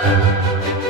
I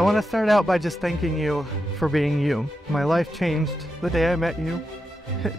want to start out by just thanking you for being you. My life changed the day I met you,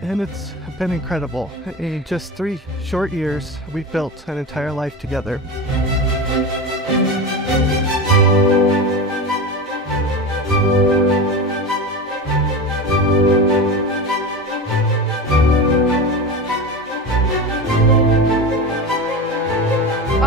and it's been incredible. In just three short years, we built an entire life together.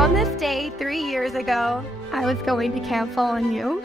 On this day, three years ago, I was going to cancel on you.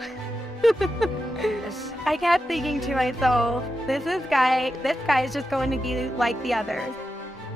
I kept thinking to myself, this is guy, this guy is just going to be like the others.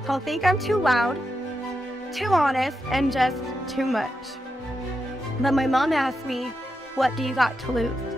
He'll think I'm too loud, too honest, and just too much. But my mom asked me, what do you got to lose?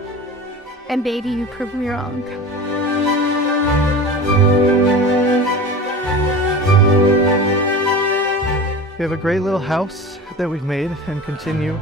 And baby, you proved me wrong. We have a great little house that we've made and continue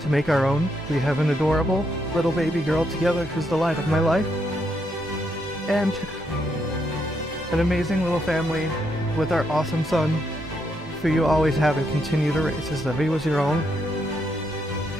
to make our own. We have an adorable little baby girl together who's the light of my life. And an amazing little family with our awesome son, who you always have and continue to raise as though he was your own.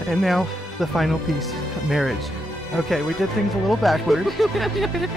And now, the final piece marriage. Okay, we did things a little backward,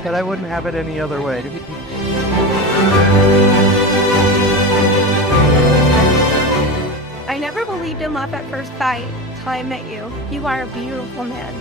but I wouldn't have it any other way. Love at first sight till I met you. You are a beautiful man,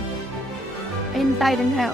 inside and out.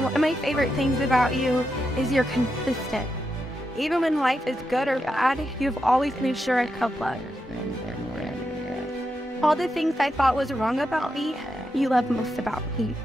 One of my favorite things about you is you're consistent. Even when life is good or bad, you've always made sure I love. All the things I thought was wrong about me, you love most about me.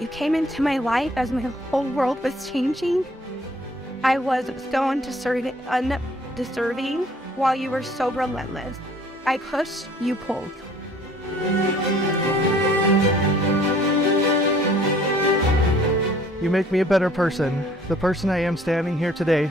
You came into my life as my whole world was changing. I was so undeserving, undeserving while you were so relentless. I pushed, you pulled. You make me a better person. The person I am standing here today,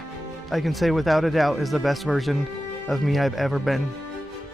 I can say without a doubt is the best version of me I've ever been.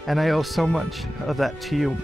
And I owe so much of that to you.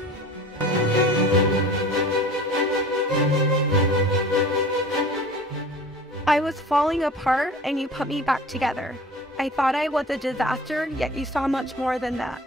I was falling apart and you put me back together. I thought I was a disaster, yet you saw much more than that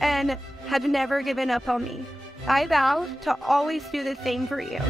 and have never given up on me. I vow to always do the same for you.